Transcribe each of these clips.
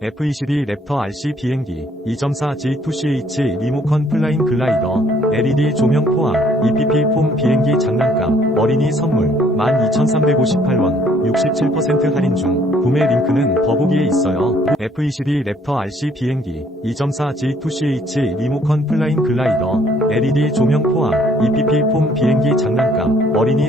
F-22 랩터 RC 비행기 2.4 G2CH 리모컨 플라잉 글라이더 LED 조명 포함 EPP 폼 비행기 장난감 어린이 선물 12,358원 67% 할인 중 구매 링크는 더보기에 있어요. F-22 랩터 RC 비행기 2.4 G2CH 리모컨 플라잉 글라이더 LED 조명 포함 EPP 폼 비행기 장난감 어린이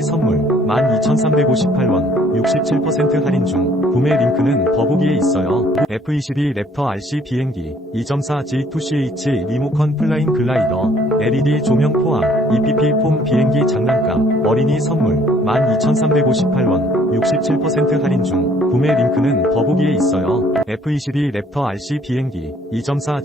선물 12,358원 67% 할인 중 구매 링크는 더보기에 있어요. F-22 랩터 RC 비행기 2.4 G2CH 리모컨 플라잉 글라이더 LED 조명 포함 EPP 폼 비행기 장난감 어린이 선물 12,358원 67% 할인 중 구매 링크는 더보기에 있어요. F-22 랩터 RC 비행기 2.4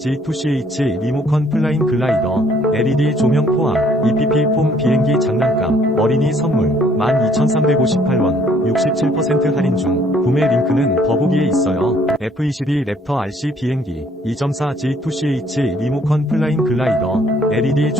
G2CH 리모컨 플라잉 글라이더 LED 조명 포함 EPP 폼 비행기 장난감 어린이 선물 12,358원 67% 할인 중 구매 링크는 더보기에 있어요. F-22 랩터 RC 비행기 2.4 G2CH 리모컨 플라잉 글라이더 LED 조